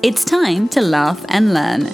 It's time to laugh and learn.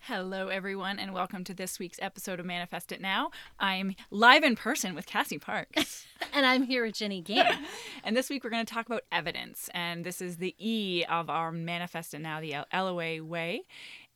Hello, everyone, and welcome to this week's episode of Manifest It Now. I'm live in person with Cassie Parks. And I'm here with Jenny Gann. and this week we're going to talk about evidence. And this is the E of our Manifest It Now, the LOA way.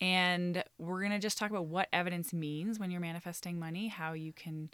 And we're going to just talk about what evidence means when you're manifesting money, how you can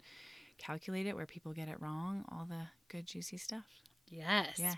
calculate it, where people get it wrong, all the good, juicy stuff. yes. Yeah.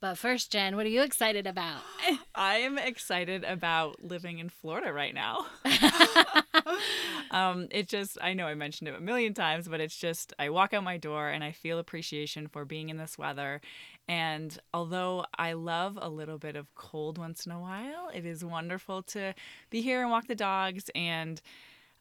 But first, Jen, what are you excited about? I am excited about living in Florida right now. um, it just, I know I mentioned it a million times, but it's just, I walk out my door and I feel appreciation for being in this weather. And although I love a little bit of cold once in a while, it is wonderful to be here and walk the dogs and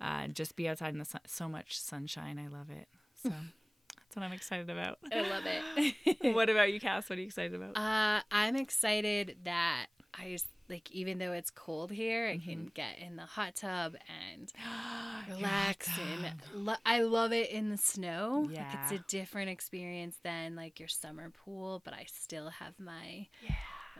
uh, just be outside in the sun. So much sunshine. I love it. So that's what I'm excited about. I love it. what about you, Cass? What are you excited about? uh, I'm excited that I just, like, even though it's cold here, I Mm-hmm. can get in the hot tub and relax. And lo- I love it in the snow. Like, it's a different experience than, like, your summer pool, but I still have my. yeah.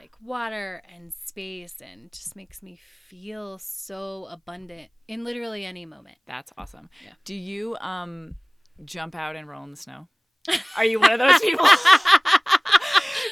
Like water and space, and just makes me feel so abundant in literally any moment. That's awesome. Yeah. Do you um jump out and roll in the snow? Are you one of those people?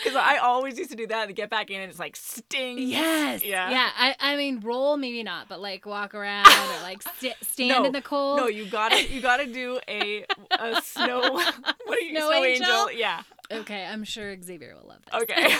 Because I always used to do that and get back in and it's like sting. Yes. Yeah. Yeah. I, I mean, roll maybe not, but like walk around or like st- stand No, in the cold. No, you gotta you gotta do a a snow. What are you? Snow angel? Yeah. Okay, I'm sure Xavier will love this. Okay.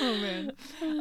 oh man.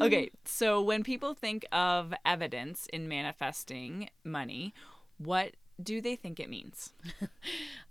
Okay, so when people think of evidence in manifesting money, what do they think it means?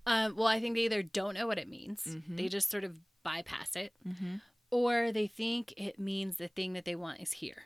Um, well, I think they either don't know what it means, Mm-hmm. they just sort of bypass it, or they think it means the thing that they want is here.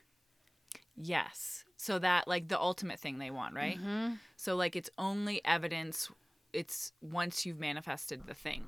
Yes. So that like the ultimate thing they want, right? Mm-hmm. So like it's only evidence it's once you've manifested the thing.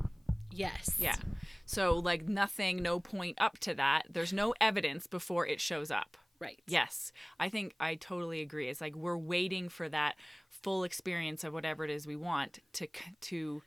Yes. Yeah. So like nothing, no point up to that. There's no evidence before it shows up. Right. Yes. I think I totally agree. It's like we're waiting for that full experience of whatever it is we want to to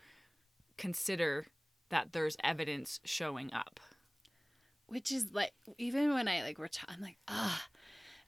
consider that there's evidence showing up. Which is like, even when I like, we're I'm like, ah.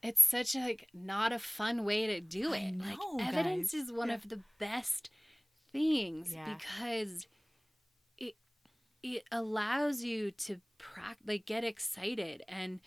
It's such a, like not a fun way to do it. know, like evidence guys. is one Yeah. of the best things Yeah. because it it allows you to prac- like get excited and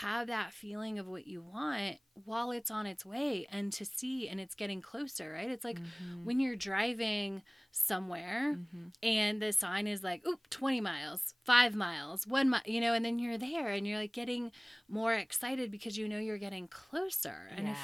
have that feeling of what you want while it's on its way and to see and it's getting closer right? It's like Mm-hmm. when you're driving somewhere and the sign is like oop 20 miles 5 miles 1 mile you know and then you're there and you're like getting more excited because you know you're getting closer. And if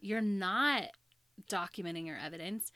you're not documenting your evidence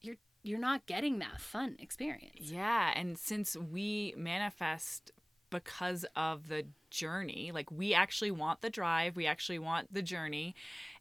you're you're not getting that fun experience. Yeah, and since we manifest because of the journey, like we actually want the drive, we actually want the journey,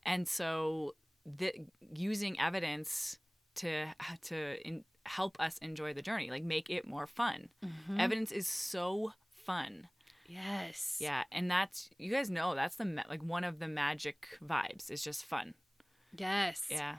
and so the using evidence to to in, help us enjoy the journey, like make it more fun. Mm-hmm. Evidence is so fun. yes Yeah, and that's you guys know that's the like one of the magic vibes is just fun. yes Yeah,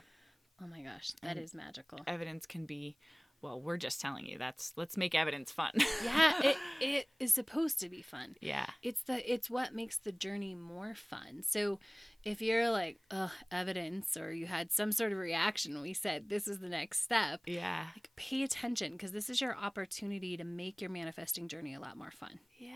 oh my gosh that is magical evidence can be. Well, we're just telling you that's let's make evidence fun. yeah it, it is supposed to be fun yeah. it's the it's what makes the journey more fun so if you're like Ugh, evidence or you had some sort of reaction we said this is the next step Yeah. like pay attention because this is your opportunity to make your manifesting journey a lot more fun Yeah.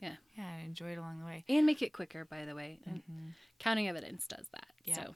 Yeah. Yeah, I enjoy it along the way. and make it quicker by the way and mm-hmm. counting evidence does that Yeah. so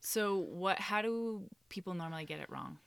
So what how do people normally get it wrong?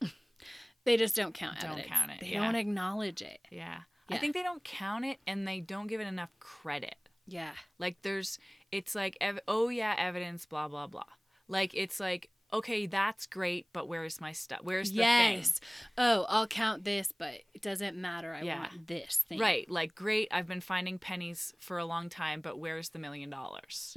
they just don't count Don't evidence count it, they yeah. don't acknowledge it Yeah. I think they don't count it and they don't give it enough credit. yeah Like there's it's like ev- oh yeah, evidence blah blah blah. Like it's like okay, that's great, but where's my stuff? Where's the yes. thing? Oh, I'll count this, but it doesn't matter. I Yeah. want this thing. Right, like great, I've been finding pennies for a long time, but where's the million dollars?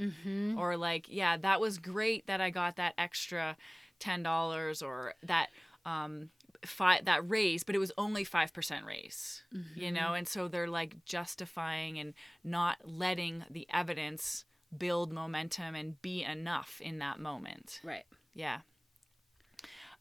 Mm-hmm. Or like, yeah, that was great that I got that extra ten dollars or that um five that raise, but it was only five percent raise. You Mm-hmm. know, and so they're like justifying and not letting the evidence build momentum and be enough in that moment. Right. Yeah.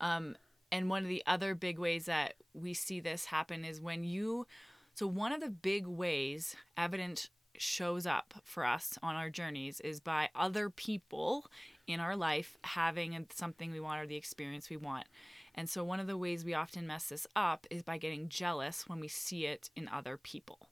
Um, and one of the other big ways that we see this happen is when you, so one of the big ways evidence shows up for us on our journeys is by other people in our life having something we want or the experience we want. And so one of the ways we often mess this up is by getting jealous when we see it in other people.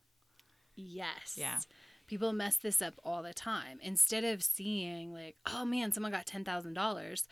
Yes. Yeah. People mess this up all the time. Instead of seeing like, oh man, someone got ten thousand dollars,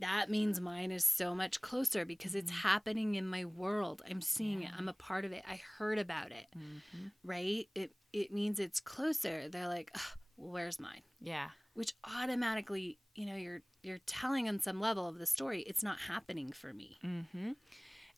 that means mm. mine is so much closer because it's mm-hmm. happening in my world. I'm seeing it. I'm a part of it. I heard about it. Mm-hmm. Right? It it means it's closer. They're like, "Ugh, well, where's mine? Yeah. Which automatically, you know, you're you're telling on some level of the story, it's not happening for me. Mm-hmm.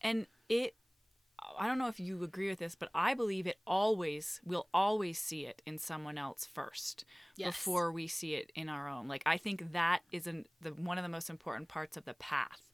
And it, I don't know if you agree with this, but I believe it always, we'll always see it in someone else first Yes. before we see it in our own. Like, I think that is an, the, one of the most important parts of the path.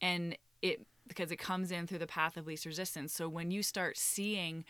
And it, because it comes in through the path of least resistance. So when you start seeing,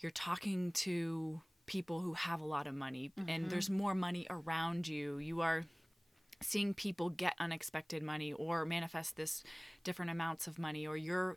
you're talking to people who have a lot of money and there's more money around you, you are seeing people get unexpected money or manifest this different amounts of money or you're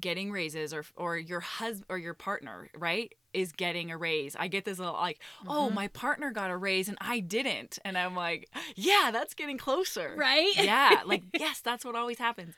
getting raises or or your husband or your partner right is getting a raise. I get this little like oh my partner got a raise and i didn't. And i'm like yeah that's getting closer. Right? yeah like yes that's what always happens.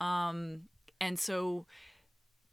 Um and so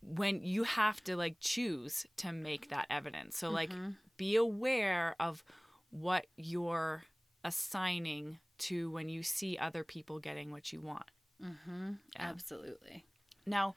when you have to like choose to make that evidence. So like be aware of what you're assigning to when you see other people getting what you want Mm-hmm. Yeah. Absolutely. now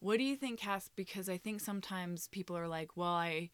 what do you think cass because i think sometimes people are like well i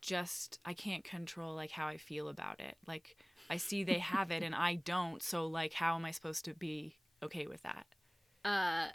just i can't control like how i feel about it like i see they have it and i don't so like how am i supposed to be okay with that Uh,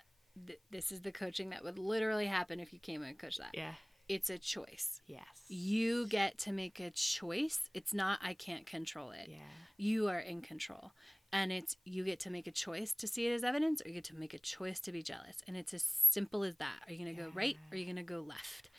th- this is the coaching that would literally happen if you came and coached that. yeah It's a choice. yes You get to make a choice. It's not I can't control it. yeah You are in control. And it's you get to make a choice to see it as evidence or you get to make a choice to be jealous. And it's as simple as that. Are you going to go right or are you going to go left?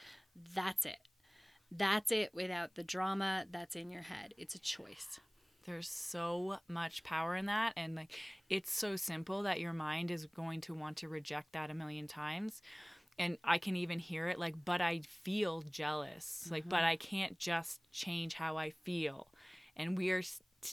That's it. That's it without the drama that's in your head. It's a choice. there's so much power in that and like it's so simple that your mind is going to want to reject that a million times and i can even hear it like but i feel jealous like but i can't just change how i feel. And we're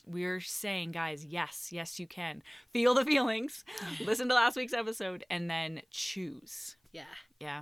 we're saying guys yes yes you can. Feel the feelings listen to last week's episode and then choose. Yeah. yeah.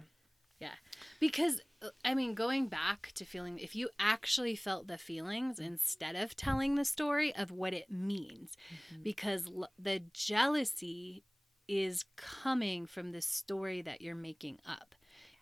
Yeah. Because, uh, I mean, going back to feeling, if you actually felt the feelings instead of telling the story of what it means, because l- the jealousy is coming from the story that you're making up.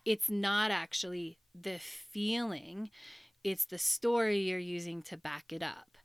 It's not actually the feeling, it's the story you're using to back it up.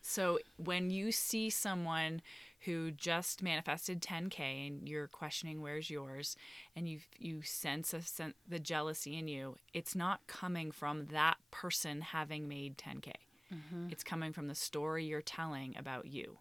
So when you see someone who just manifested 10k and you're questioning where's yours and you you sense a sen- the jealousy in you, it's not coming from that person having made 10k. Mm-hmm. It's coming from the story you're telling about you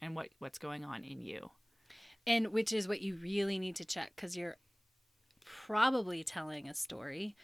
and what what's going on in you. And which is what you really need to check because you're probably telling a story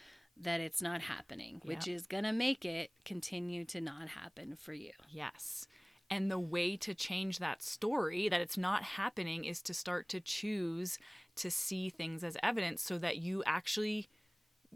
that it's not happening, which is going to make it continue to not happen for you. Yes. And the way to change that story that it's not happening is to start to choose to see things as evidence so that you actually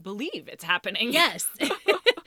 believe it's happening. Yes.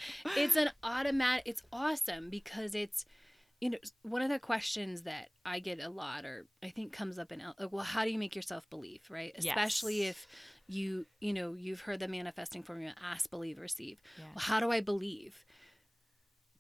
it's an automatic, it's awesome because it's, you know, one of the questions that I get a lot or I think comes up in, like, well, how do you make yourself believe, right? Yes. Especially if you, you know, you've heard the manifesting formula ask, believe, receive. Yeah. Well, how do I believe?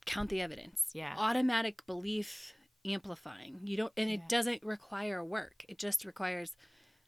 Count the evidence. Yeah. Automatic belief amplifying. You don't, and it Yeah. doesn't require work. It just requires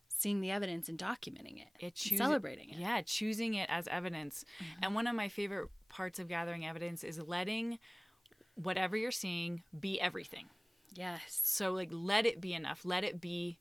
seeing the evidence and documenting it, It and celebrating it. Yeah, choosing it as evidence. Mm-hmm. And one of my favorite parts of gathering evidence is letting whatever you're seeing be everything. Yes. So like let it be enough. Let it be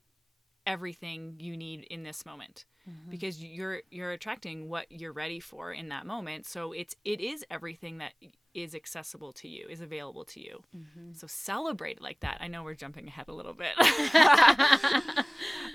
everything you need in this moment. Mm-hmm. Because you're you're attracting what you're ready for in that moment. So it's it is everything that is accessible to you, is available to you. Mm-hmm. So celebrate like that. I know we're jumping ahead a little bit.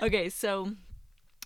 okay, so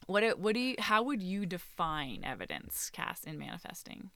what what do you how would you define evidence Cass in manifesting?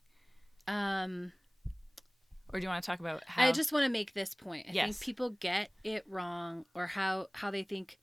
um Or do you want to talk about how I just want to make this point. I Yes. think people get it wrong or how how they think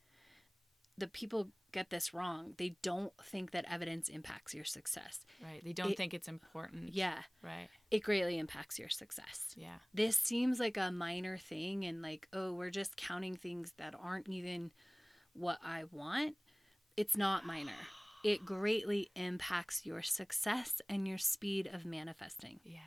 the people get this wrong. They don't think that evidence impacts your success. right, they don't it- think it's important. Yeah, Right. it greatly impacts your success. Yeah. This seems like a minor thing and like, oh, we're just counting things that aren't even what I want. It's not minor. It greatly impacts your success and your speed of manifesting. Yeah.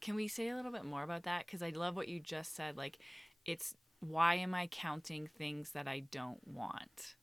Can we say a little bit more about that? Because I love what you just said. Like, it's why am I counting things that I don't want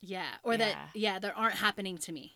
Yeah, or Yeah. that yeah, that aren't happening to me.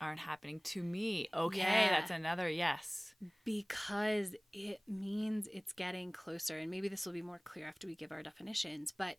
aren't happening to me? Okay, Yeah. that's another yes. because it means it's getting closer and maybe this will be more clear after we give our definitions but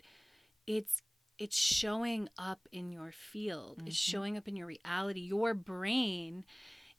it's it's showing up in your field it's showing up in your reality your brain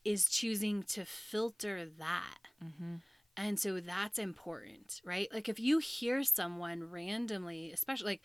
is choosing to filter that Mm-hmm. And so that's important right like if you hear someone randomly especially like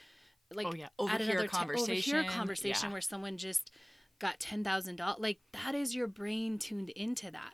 like oh yeah, at overhear another a ti- conversation. overhear a conversation yeah. where someone just got ten thousand dollars. Like that is your brain tuned into that.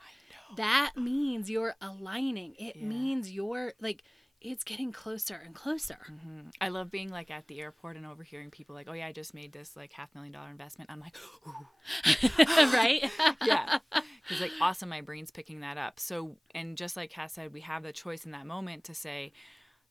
That means you're aligning. It Yeah. means you're like it's getting closer and closer. Mhm. I love being like at the airport and overhearing people like, "Oh yeah, I just made this like half million dollar investment." I'm like, Ooh. right? yeah, because like awesome, my brain's picking that up. So and just like Cass said, we have the choice in that moment to say,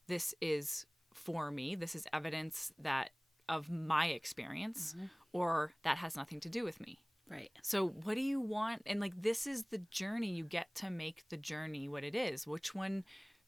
"This is for me. This is evidence that of my experience, or that has nothing to do with me." right. So, what do you want? And like, this is the journey. You get to make the journey what it is. Which one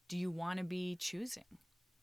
do you want to be choosing?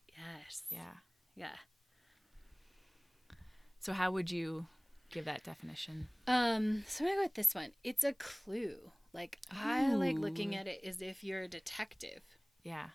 Yes. Yeah. Yeah. So, how would you give that definition? Um, so I'm gonna go with this one. It's a clue. Like I like looking at it as if you're a detective Yeah.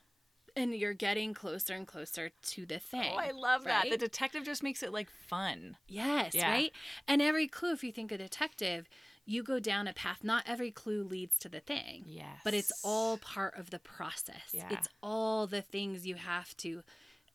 and you're getting closer and closer to the thing. Oh, I love that. The detective just makes it like fun. Yes, Yeah. right? And every clue, if you think a detective, you go down a path. Not every clue leads to the thing. Yes. But it's all part of the process. Yeah. It's all the things you have to.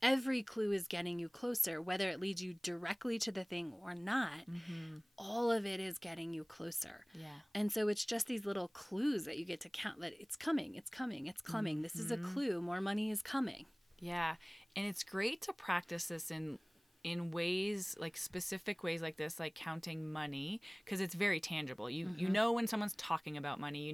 Every clue is getting you closer, whether it leads you directly to the thing or not. Mm-hmm. All of it is getting you closer. Yeah. And so it's just these little clues that you get to count that it's coming, it's coming, it's coming. This is a Mhm. clue. More money is coming. Yeah. And it's great to practice this in in ways like specific ways like this like counting money because it's very tangible. You you mm-hmm. know when someone's talking about money. You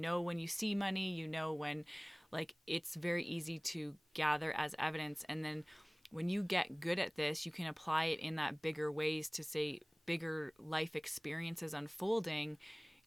know when you see money. You know when like it's very easy to gather as evidence. And then when you get good at this you can apply it in that bigger ways to say bigger life experiences unfolding.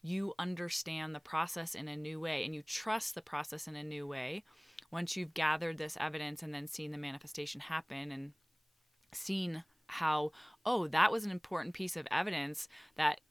You understand the process in a new way and you trust the process in a new way once you've gathered this evidence and then seen the manifestation happen and seen how oh that was an important piece of evidence that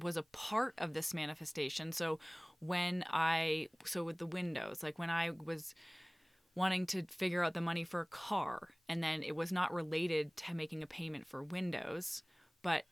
was a part of this manifestation. So when i so with the windows like when i was wanting to figure out the money for a car and then it was not related to making a payment for windows but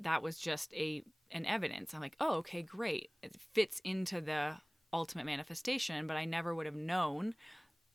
that was just a an evidence. I'm like oh okay great. It fits into the ultimate manifestation but i never would have known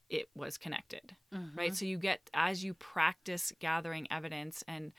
it was connected right? So you get as you practice gathering evidence and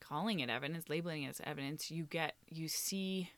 calling it evidence labeling it as evidence you get you see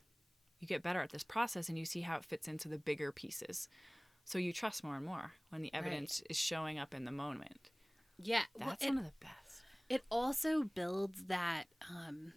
you get better at this process and you see how it fits into the bigger pieces. So you trust more and more when the evidence is showing up in the moment. Yeah. well, that's it- one of the best. It also builds that um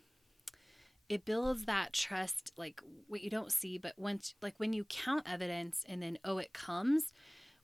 it builds that trust like what you don't see but once like when you count evidence and then oh it comes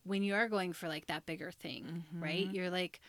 when you are going for like that bigger thing right Mm-hmm. you're like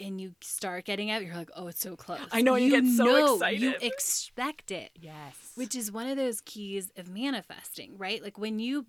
and you start getting out you're like oh it's so close I know, and you get so know, you excited. expect it yes which is one of those keys of manifesting right like when you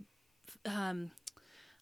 um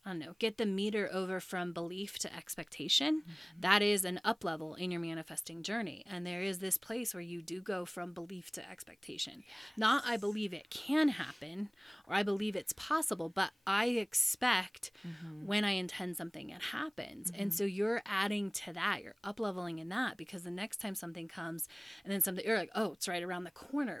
I don't know, get the meter over from belief to expectation, mm-hmm. that is an up level in your manifesting journey. And there is this place where you do go from belief to expectation. Not I believe it can happen or I believe it's possible, but I expect mm-hmm. when I intend something, it happens. And mm-hmm. so you're adding to that, you're up leveling in that because the next time something comes and then something, you're like, oh, it's right around the corner,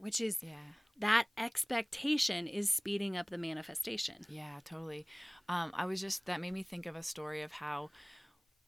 which is Yeah. that expectation is speeding up the manifestation. Yeah, totally. Um, I was just that made me think of a story of how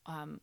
um,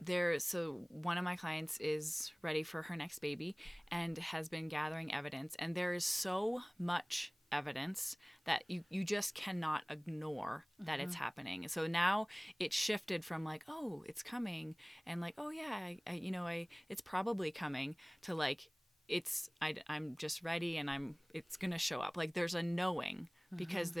there. So one of my clients is ready for her next baby and has been gathering evidence, and there is so much evidence that you you just cannot ignore that it's happening. So now it shifted from like, oh, it's coming, and like, oh yeah, I, I you know, I it's probably coming to like it's I, i'm just ready and i'm it's gonna show up like there's a knowing because mm-hmm.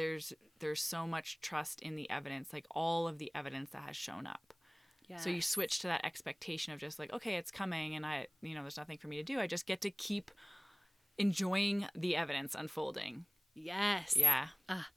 there's there's so much trust in the evidence like all of the evidence that has shown up Yeah. so you switch to that expectation of just like okay it's coming and i you know there's nothing for me to do i just get to keep enjoying the evidence unfolding Yes. yeah ah.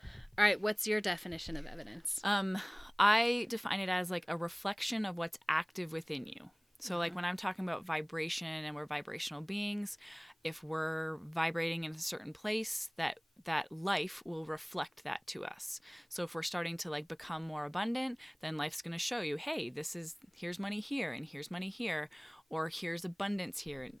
All right. What's your definition of evidence? Um, I define it as like a reflection of what's active within you. So, like mm-hmm. when I'm talking about vibration and we're vibrational beings, if we're vibrating in a certain place, that that life will reflect that to us. So, if we're starting to like become more abundant, then life's going to show you, hey, this is here's money here and here's money here, or here's abundance here in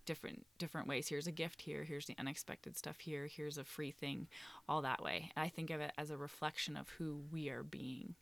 different different ways. Here's a gift here. Here's the unexpected stuff here. Here's a free thing, all that way. I think of it as a reflection of who we are being.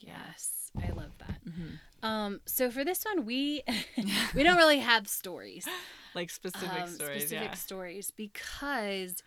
Yes, I love that. Mm-hmm. Um, so for this one, we we don't really have stories, like specific um, stories. specific yeah. stories, because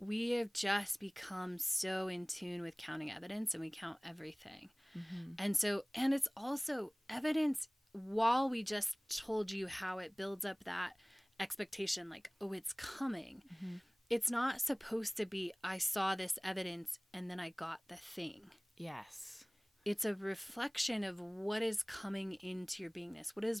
we have just become so in tune with counting evidence, and we count everything. Mm-hmm. And so, and it's also evidence. While we just told you how it builds up that expectation, like oh, it's coming. Mm-hmm. It's not supposed to be. I saw this evidence, and then I got the thing. Yes. It's a reflection of what is coming into your beingness, what is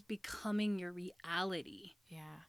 becoming your reality. Yeah.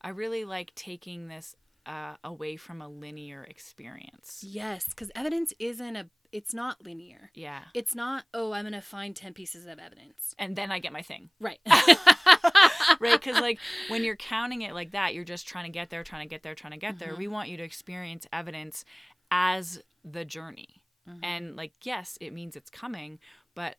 I really like taking this uh, away from a linear experience. Yes, because evidence isn't a, it's not linear. Yeah. It's not, oh, I'm going to find 10 pieces of evidence. And then I get my thing. Right. right? Because like when you're counting it like that, you're just trying to get there, trying to get there, trying to get there. Mm-hmm. We want you to experience evidence as the journey. Mm-hmm. And like, yes, it means it's coming, but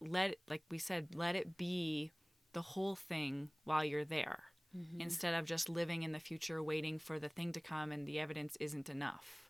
let like we said, let it be the whole thing while you're there. Mm-hmm. Instead of just living in the future, waiting for the thing to come, and the evidence isn't enough.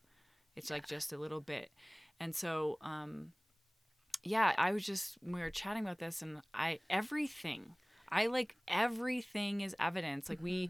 It's like just a little bit, and so um, yeah, I was just we were chatting about this, and I everything I like everything is evidence. Like we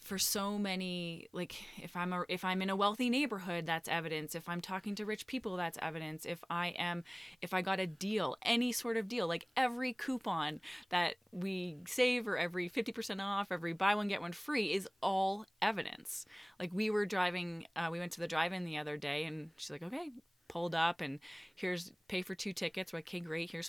for so many like if I'm a if I'm in a wealthy neighborhood, that's evidence. If I'm talking to rich people, that's evidence. If I am if I got a deal, any sort of deal, like every coupon that we save or every 50% off, every buy one get one free is all evidence. Like we were driving uh, we went to the drive-in the other day and she's like, "Okay, pulled up and here's pay for two tickets. We're like, okay, great. Here's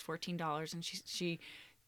fourteen dollars. And she she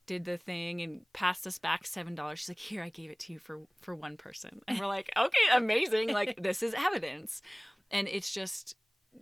did the thing and passed us back seven dollars. She's like, here, I gave it to you for for one person. And we're like, okay, amazing. Like this is evidence. And it's just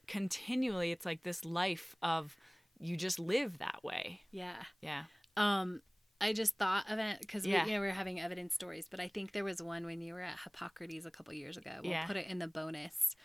continually, it's like this life of you just live that way. yeah. Yeah. Um, I just thought of it because Yeah. we, you know, we were having evidence stories, but I think there was one when you were at Hippocrates a couple years ago. We'll Yeah. put it in the bonus.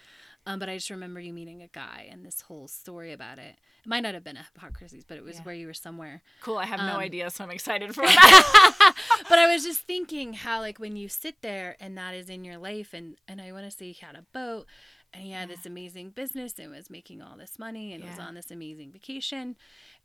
Um, but I just remember you meeting a guy and this whole story about it. It might not have been a Hippocrates, but it was Yeah. where you were somewhere. Cool. I have no Um, idea, so I'm excited for that. but I was just thinking how like when you sit there and that is in your life and and I want to say he had a boat and he had this amazing business and was making all this money and was on this amazing vacation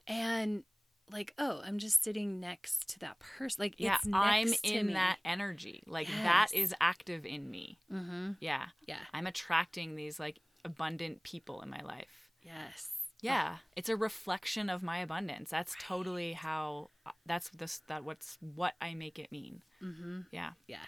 and like oh I'm just sitting next to that person like yeah, I'm in me. that energy. Like that Yes. is active in me. mm-hmm. Yeah. yeah I'm attracting these like abundant people in my life. yes Yeah, it's a reflection of my abundance. That's totally how that's this that what's what I make it mean. mm-hmm. Yeah. yeah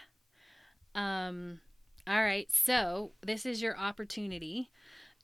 um all right so this is your opportunity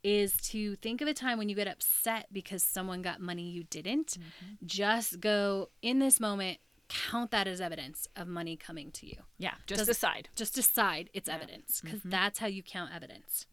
is to think of a time when you get upset because someone got money you didn't. Mm-hmm. Just go in this moment count that as evidence of money coming to you. Yeah, just Does- decide. just decide it's evidence because mm-hmm. that's how you count evidence.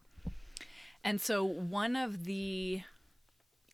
And so one of the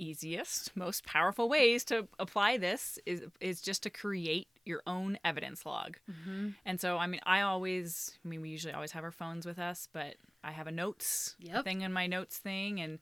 easiest, most powerful ways to apply this is is just to create your own evidence log. Mm-hmm. And so, I mean, I always, I mean, we usually always have our phones with us, but I have a notes Yep. thing in my notes thing, and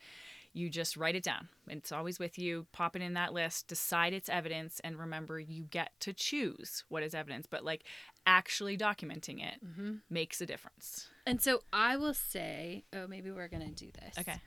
you just write it down. It's always with you. Pop it in that list. Decide it's evidence, and remember, you get to choose what is evidence. But like actually documenting it Mm-hmm. makes a difference. And so I will say, oh, maybe we're gonna do this. Okay.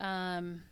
Um.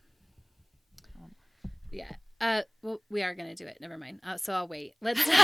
Yeah. Uh. Well, we are gonna do it. Never mind. Uh, so I'll wait. Let's.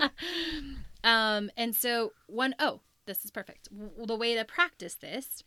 um. And so one oh, this is perfect. W- The way to practice this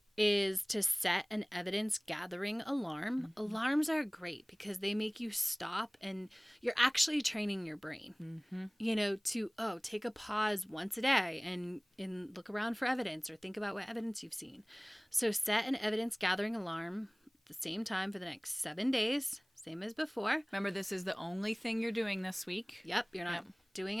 is to set an evidence gathering alarm. Alarms are great because they make you stop and you're actually training your brain Mm-hmm. you know to oh take a pause once a day and and look around for evidence or think about what evidence you've seen so set an evidence gathering alarm the same time for the next seven days same as before. Remember, this is the only thing you're doing this week. yep you're not Yep. doing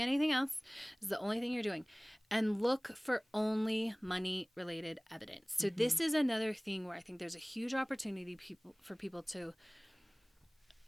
anything else. This is the only thing you're doing. And look for only money related evidence. So this is another thing where i think there's a huge opportunity people for people to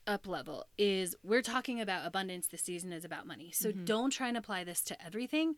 up level is we're talking about abundance. This season is about money. So don't try and apply this to everything.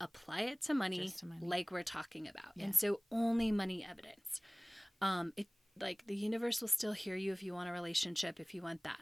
Apply it to money, to money. like we're talking about. Yeah. and so only money evidence. Um it like the universe will still hear you if you want a relationship if you want that.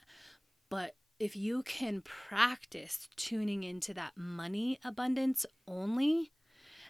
But if you can practice tuning into that money abundance only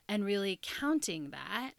and really counting that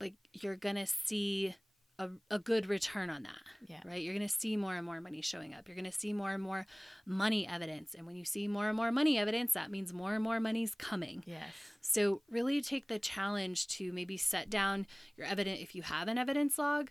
like you're gonna see a, a good return on that Yeah. right? You're gonna see more and more money showing up. You're gonna see more and more money evidence. And when you see more and more money evidence that means more and more money's coming. Yes. so really take the challenge to maybe set down your evidence if you have an evidence log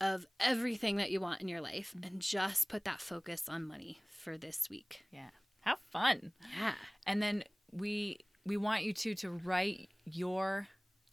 of everything that you want in your life mm-hmm. and just put that focus on money for this week. Yeah. Have fun. Yeah. And then we we want you to to write your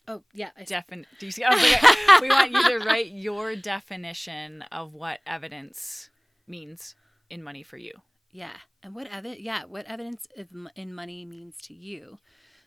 Oh, yeah. Defin. Do you see? Like, we want you to write your definition of what evidence means in money for you. yeah. And what evi- yeah, what evidence in money means to you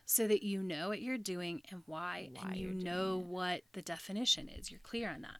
so that you know what you're doing and why, Why and you know what the definition is. You're clear on that.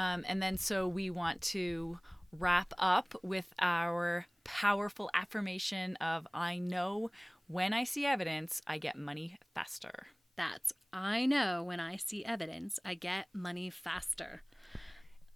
Um, and then so we want to wrap up with our powerful affirmation of I know when I see evidence, I get money faster. That's I know when I see evidence, I get money faster.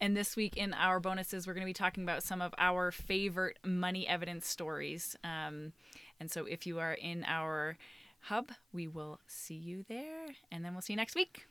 And this week in our bonuses, we're going to be talking about some of our favorite money evidence stories. Um, and so if you are in our hub, we will see you there. And then we'll see you next week.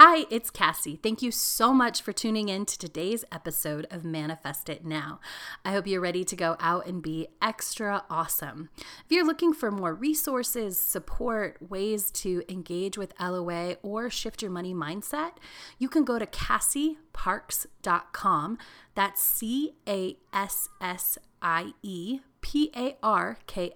Hi, it's Cassie. Thank you so much for tuning in to today's episode of Manifest It Now. I hope you're ready to go out and be extra awesome. If you're looking for more resources, support, ways to engage with LOA, or shift your money mindset, you can go to cassieparks.com. That's C A S S I E P A R K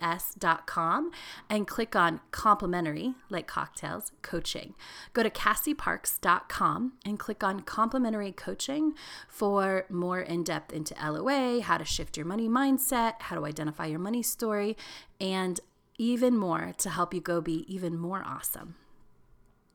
S dot com and click on complimentary, like cocktails, coaching. Go to cassieparks.com and click on complimentary coaching for more in depth into LOA, how to shift your money mindset, how to identify your money story, and even more to help you go be even more awesome.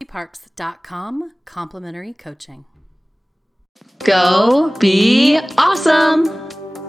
Parks.com complimentary coaching. Go be awesome!